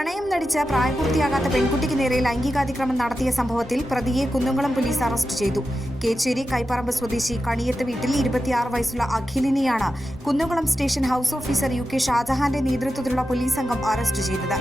പ്രണയം നടിച്ച പ്രായപൂർത്തിയാകാത്ത പെൺകുട്ടിക്ക് നേരെ ലൈംഗികാതിക്രമം നടത്തിയ സംഭവത്തിൽ പ്രതിയെ കുന്നംകുളം പോലീസ് അറസ്റ്റ് ചെയ്തു. കേച്ചേരി കൈപ്പറമ്പ് സ്വദേശി കണിയത്ത് വീട്ടിൽ ഇരുപത്തിയാറ് വയസ്സുള്ള അഖിലിനെയാണ് Kunnamkulam station house officer U K ഷാജഹാന്റെ നേതൃത്വത്തിലുള്ള പോലീസ് സംഘം അറസ്റ്റ് ചെയ്തത്.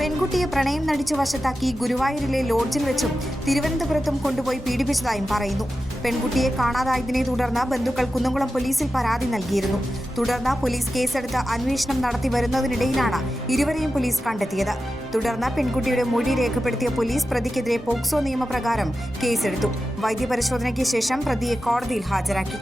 പെൺകുട്ടിയെ പ്രണയം നടിച്ചു വശത്താക്കി ഗുരുവായൂരിലെ ലോഡ്ജിൽ വെച്ചും തിരുവനന്തപുരത്തും കൊണ്ടുപോയി പീഡിപ്പിച്ചതായും പറയുന്നു. പെൺകുട്ടിയെ കാണാതായതിനെ തുടർന്ന് ബന്ധുക്കൾ കുന്നംകുളം പോലീസിൽ പരാതി നൽകിയിരുന്നു. തുടർന്ന് പോലീസ് കേസെടുത്ത് അന്വേഷണം നടത്തി വരുന്നതിനിടയിലാണ് ഇരുവരെയും പോലീസ് കണ്ടെത്തിയത്. തുടർന്ന് പെൺകുട്ടിയുടെ മൊഴി രേഖപ്പെടുത്തിയ പോലീസ് പ്രതിക്കെതിരെ പോക്സോ നിയമപ്രകാരം കേസെടുത്തു. വൈദ്യപരിശോധനയ്ക്ക് ശേഷം പ്രതിയെ കോടതിയിൽ ഹാജരാക്കി.